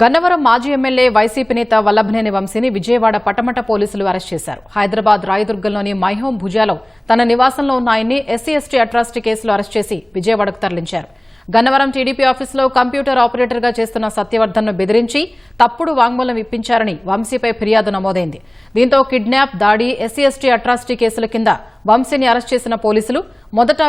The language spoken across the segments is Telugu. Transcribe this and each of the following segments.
గన్నవరం మాజీ ఎమ్మెల్యే వైసీపీ నేత వల్లభనేని వంశీని విజయవాడ పటమట పోలీసులు అరెస్ట్ చేశారు. హైదరాబాద్ రాయదుర్గంలోని మైహోం భుజాలో తన నివాసంలో ఉన్న ఆయన్ని ఎస్సీ ఎస్టీ అట్రాసిటీ కేసులో అరెస్ట్ చేసి విజయవాడకు తరలించారు. గన్నవరం టీడీపీ ఆఫీసులో కంప్యూటర్ ఆపరేటర్గా చేస్తున్న సత్యవర్ధన్ను బెదిరించి తప్పుడు వాంగ్మూలం ఇప్పించారని వంశీపై ఫిర్యాదు నమోదైంది. దీంతో కిడ్నాప్ దాడి ఎస్సీ ఎస్టీ అట్రాసిటీ కేసుల కింద వంశీని అరెస్ట్ చేసిన పోలీసులు మొదట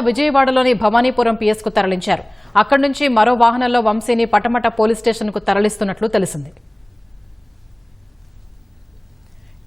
విజయవాడలోని భవానీపురం పీఎస్కు తరలించారు. అక్కడి నుంచి మరో వాహనంలో వంశీని పటమట పోలీస్ స్టేషన్కు తరలిస్తున్నట్లు తెలిసింది.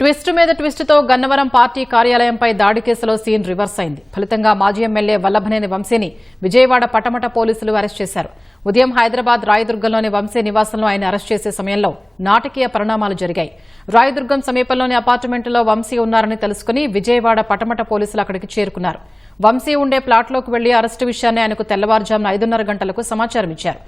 ట్విస్ట్ మీద ట్విస్ట్తో గన్నవరం పార్టీ కార్యాలయంపై దాడి కేసులో సీన్ రివర్స్ అయింది. ఫలితంగా మాజీ ఎమ్మెల్యే వల్లభనేని వంశీని విజయవాడ పటమట పోలీసులు అరెస్ట్ చేశారు. ఉదయం హైదరాబాద్ రాయదుర్గంలోని వంశీ నివాసంలో ఆయన అరెస్ట్ చేసే సమయంలో నాటకీయ పరిణామాలు జరిగాయి. రాయదుర్గం సమీపంలోని అపార్ట్మెంట్లో వంశీ ఉన్నారని తెలుసుకుని విజయవాడ పటమట పోలీసులు అక్కడికి చేరుకున్నారు. వంశీ ఉండే ప్లాట్లోకి వెళ్ళి అరెస్టు విషయాన్ని ఆయనకు తెల్లవారుజామున ఐదున్నర గంటలకు సమాచారం ఇచ్చారు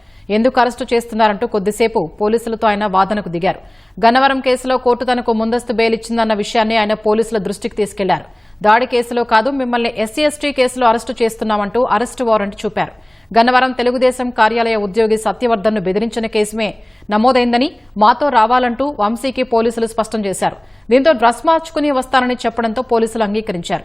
ఎందుకు అరెస్టు చేస్తున్నారంటూ కొద్దిసేపు పోలీసులతో ఆయన వాదనకు దిగారు. గన్నవరం కేసులో కోర్టు తనకు ముందస్తు బెయిల్ ఇచ్చిందన్న విషయాన్ని ఆయన పోలీసుల దృష్టికి తీసుకెళ్ళారు. దాడి కేసులో కాదు మిమ్మల్ని ఎస్సీ ఎస్టీ కేసులో అరెస్టు చేస్తున్నామంటూ అరెస్టు వారెంట్ చూపారు. గన్నవరం తెలుగుదేశం కార్యాలయ ఉద్యోగి సత్యవర్ధన్ను బెదిరించిన కేసుమే నమోదైందని మాతో రావాలంటూ వంశీకి పోలీసులు స్పష్టం చేశారు. దీంతో డ్రస్ మార్చుకుని వస్తానని చెప్పడంతో పోలీసులు అంగీకరించారు.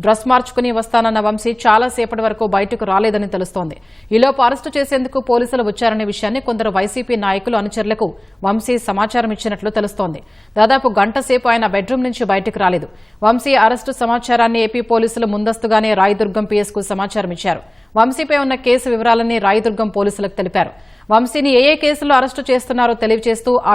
డ్రస్ మార్చుకుని వస్తానన్న వంశీ చాలాసేపటి వరకు బయటకు రాలేదని తెలుస్తోంది. ఈలోపు అరెస్టు చేసేందుకు పోలీసులు వచ్చారనే విషయాన్ని కొందరు వైసీపీ నాయకులు అనుచరులకు వంశీ సమాచారం ఇచ్చినట్లు తెలుస్తోంది. దాదాపు గంట సేపు ఆయన బెడ్రూమ్ నుంచి బయటకు రాలేదు. వంశీ అరెస్టు సమాచారాన్ని ఏపీ పోలీసులు ముందస్తుగానే రాయదుర్గం పీఎస్కు సమాచారం ఇచ్చారు. వంశీపై ఉన్న కేసు వివరాలని రాయదుర్గం పోలీసులకు తెలిపారు. వంశీని ఏ ఏ కేసులో అరెస్టు చేస్తున్నారో తెలియజేస్తూ ఆ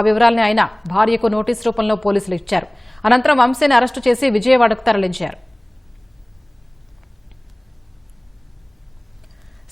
వివరాల్ని ఆయన భార్యకు నోటీసు రూపంలో పోలీసులు ఇచ్చారు. అనంతరం వంశీని అరెస్టు చేసి విజయవాడకు తరలించారు.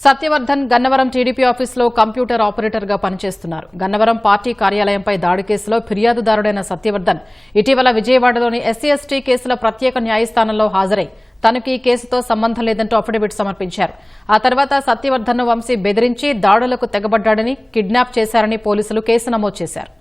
సత్యవర్ధన్ గన్నవరం టీడీపీ ఆఫీసులో కంప్యూటర్ ఆపరేటర్గా పనిచేస్తున్నారు. గన్నవరం పార్టీ కార్యాలయంపై దాడి కేసులో ఫిర్యాదుదారుడైన సత్యవర్ధన్ ఇటీవల విజయవాడలోని ఎస్సీ ఎస్టీ కేసుల ప్రత్యేక న్యాయస్థానంలో హాజరై తనకు ఈ కేసుతో సంబంధం లేదంటూ అఫిడవిట్ సమర్పించారు. ఆ తర్వాత సత్యవర్ధన్ వంశీ బెదిరించి దాడులకు తెగబడ్డాడని కిడ్నాప్ చేశారని పోలీసులు కేసు నమోదు చేశారు.